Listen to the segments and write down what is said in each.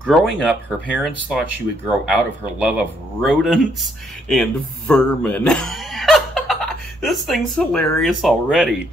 Growing up, her parents thought she would grow out of her love of rodents and vermin. this thing's hilarious already.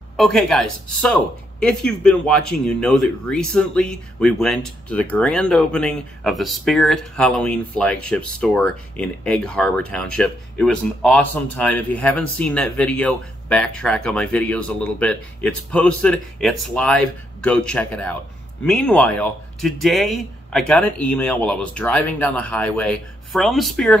Okay, guys, so if you've been watching, you know that recently we went to the grand opening of the Spirit Halloween flagship store in Egg Harbor Township. It was an awesome time. If you haven't seen that video, backtrack on my videos a little bit. It's posted, it's live, go check it out. Meanwhile, today I got an email while I was driving down the highway from Spirit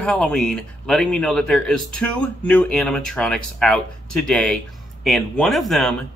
Halloween letting me know that there is two new animatronics out today and one of them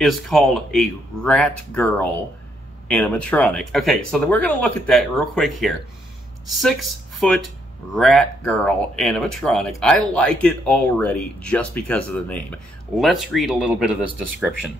is called a Rat Girl animatronic. Okay, so we're going to look at that real quick here. Six foot Rat Girl animatronic. I like it already just because of the name. Let's read a little bit of this description.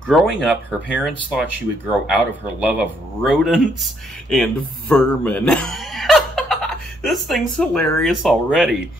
Growing up, her parents thought she would grow out of her love of rodents and vermin. this thing's hilarious already.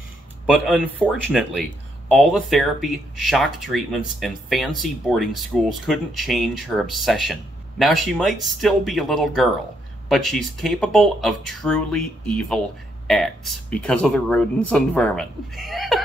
But unfortunately, all the therapy, shock treatments, and fancy boarding schools couldn't change her obsession. Now, she might still be a little girl, but she's capable of truly evil acts because of the rodents and vermin.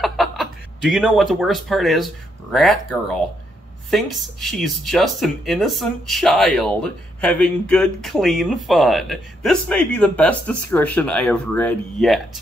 Do you know what the worst part is? Rat Girl thinks she's just an innocent child having good, clean fun. This may be the best description I have read yet.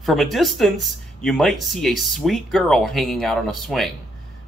From a distance, you might see a sweet girl hanging out on a swing.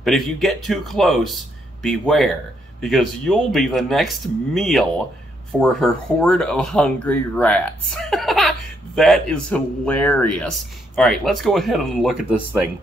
But if you get too close, beware, because you'll be the next meal for her horde of hungry rats. that is hilarious. All right, let's go ahead and look at this thing.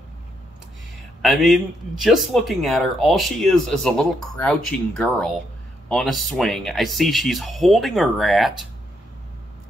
I mean, just looking at her, all she is is a little crouching girl on a swing. I see she's holding a rat.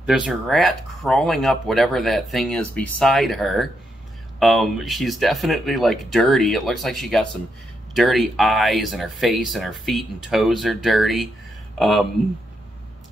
There's a rat crawling up whatever that thing is beside her. Um, she's definitely like dirty. It looks like she got some dirty eyes and her face and her feet and toes are dirty. Um,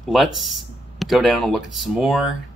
let's go down and look at some more.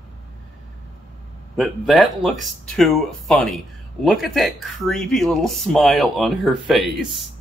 That, that looks too funny. Look at that creepy little smile on her face.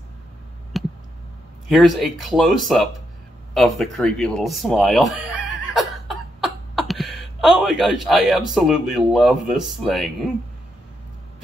Here's a close-up of the creepy little smile. oh my gosh, I absolutely love this thing.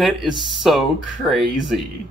That is so crazy.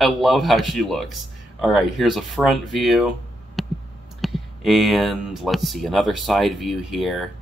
I love how she looks. All right, here's a front view. And let's see, another side view here.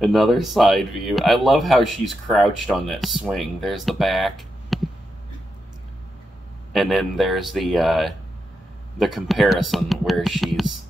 Another side view. I love how she's crouched on that swing. There's the back. And then there's the uh, the comparison where she's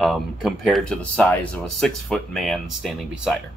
um, compared to the size of a six foot man standing beside her.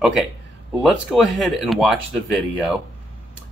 Okay, let's go ahead and watch the video.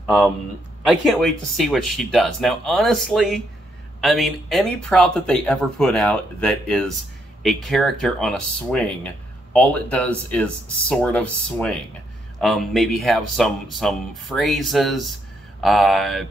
Um, I can't wait to see what she does. Now, honestly, I mean, any prop that they ever put out that is a character on a swing, all it does is sort of swing. Um, maybe have some some phrases. Uh,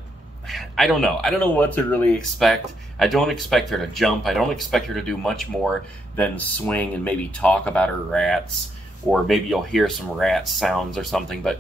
I don't know. I don't know what to really expect. I don't expect her to jump. I don't expect her to do much more than swing and maybe talk about her rats or maybe you'll hear some rat sounds or something. But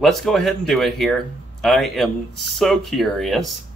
let's go ahead and do it here. I am so curious.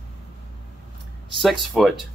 Six foot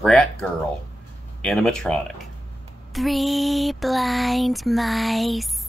rat girl animatronic. Three blind mice.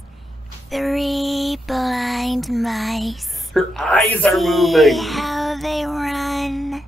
Three blind mice. Her eyes are moving. how they run.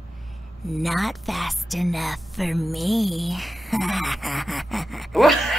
Not fast enough for me.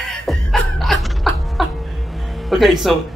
Okay, so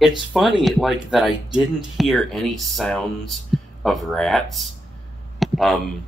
it's funny, like that I didn't hear any sounds of rats. Um,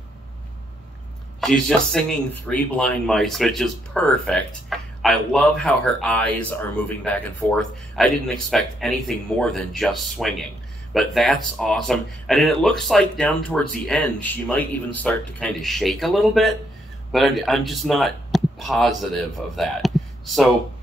she's just singing Three Blind Mice, which is perfect. I love how her eyes are moving back and forth. I didn't expect anything more than just swinging, but that's awesome. And it looks like down towards the end, she might even start to kind of shake a little bit, but I'm, I'm just not positive of that. So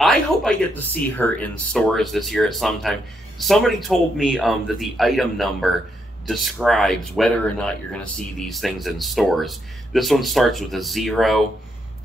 I hope I get to see her in stores this year at some time. somebody told me um, that the item number describes whether or not you're going to see these things in stores. This one starts with a zero,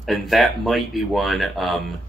and that might be one. Um,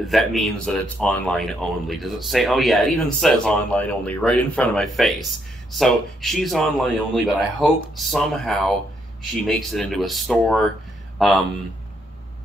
that means that it's online only. Does it say? Oh yeah, it even says online only right in front of my face. So she's online only, but I hope somehow she makes it into a store. Um,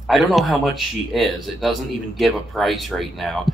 I don't know how much she is. It doesn't even give a price right now.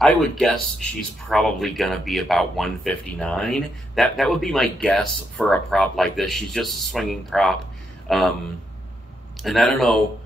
I would guess she's probably going to be about 159. That that would be my guess for a prop like this. She's just a swinging prop, um, and I don't know.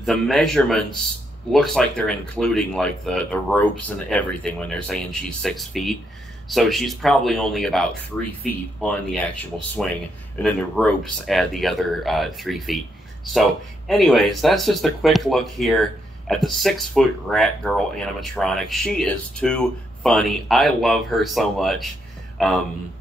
The measurements looks like they're including like the the ropes and everything when they're saying she's six feet. So she's probably only about three feet on the actual swing, and then the ropes add the other uh, three feet. So, anyways, that's just a quick look here at the six foot rat girl animatronic. She is too funny. I love her so much. Um,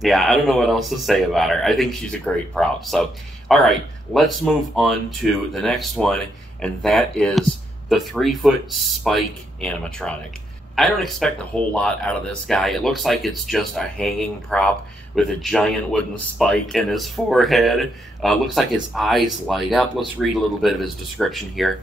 yeah, I don't know what else to say about her. I think she's a great prop. So, all right, let's move on to the next one, and that is the three foot spike animatronic. I don't expect a whole lot out of this guy. It looks like it's just a hanging prop with a giant wooden spike in his forehead. Uh, looks like his eyes light up. Let's read a little bit of his description here.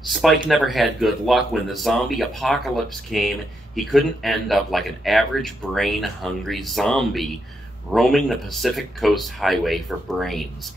Spike never had good luck. When the zombie apocalypse came, he couldn't end up like an average brain hungry zombie roaming the Pacific Coast Highway for brains.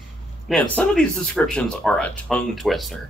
Man, some of these descriptions are a tongue twister.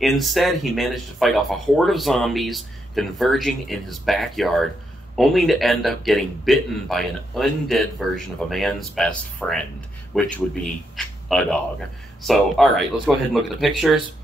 Instead, he managed to fight off a horde of zombies converging in his backyard only to end up getting bitten by an undead version of a man's best friend, which would be a dog. So, all right, let's go ahead and look at the pictures.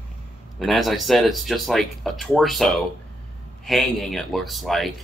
And as I said, it's just like a torso hanging, it looks like.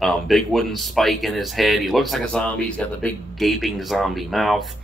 Um, big wooden spike in his head. He looks like a zombie. He's got the big gaping zombie mouth,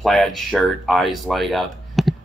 plaid shirt, eyes light up.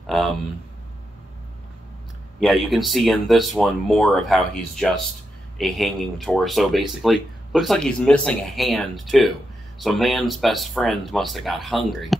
Um, yeah, you can see in this one more of how he's just a hanging torso, basically. Looks like he's missing a hand, too. So man's best friend must have got hungry.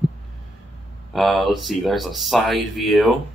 Uh, let's see, there's a side view.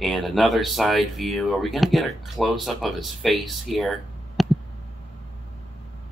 And another side view. Are we going to get a close-up of his face here?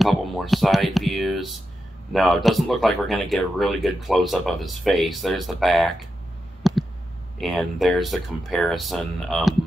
A couple more side views. No, it doesn't look like we're going to get a really good close-up of his face. There's the back. And there's the comparison. Um,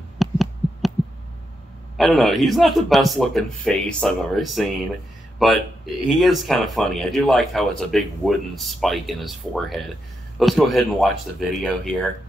I don't know. He's not the best looking face I've ever seen, but he is kind of funny. I do like how it's a big wooden spike in his forehead. Let's go ahead and watch the video here.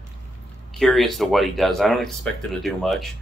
Curious to what he does. I don't expect him to do much.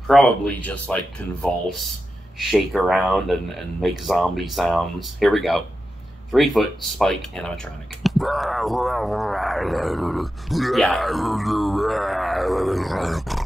Probably just like convulse, shake around, and, and make zombie sounds. Here we go. Three foot spike animatronic. Yeah.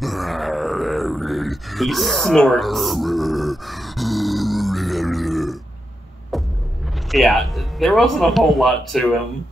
He snorts. Yeah, there wasn't a whole lot to him.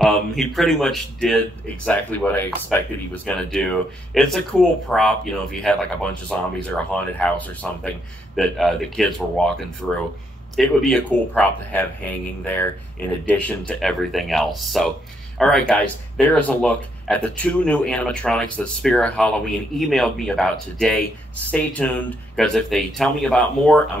Um, he pretty much did exactly what I expected he was going to do. It's a cool prop, you know, if you had like a bunch of zombies or a haunted house or something that uh, the kids were walking through it would be a cool prop to have hanging there in addition to everything else. So, all right, guys, there is a look at the two new animatronics that Spirit Halloween emailed me about today. Stay tuned, because if they tell me about more, I'm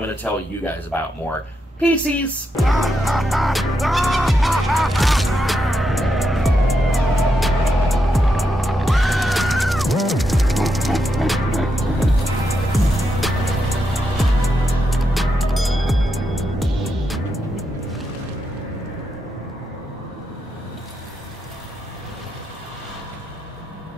going to tell you guys about more. Peace!